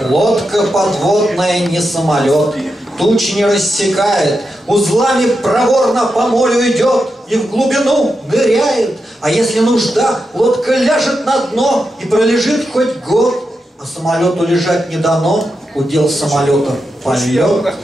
Лодка подводная не самолет, туч не рассекает, узлами проворно по морю идет и в глубину ныряет. А если нужда, лодка ляжет на дно и пролежит хоть год, а самолету лежать не дано, удел самолета полет.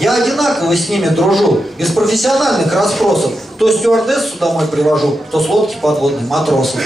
Я одинаково с ними дружу, без профессиональных расспросов. То стюардессу домой привожу, то с лодки подводной матросов.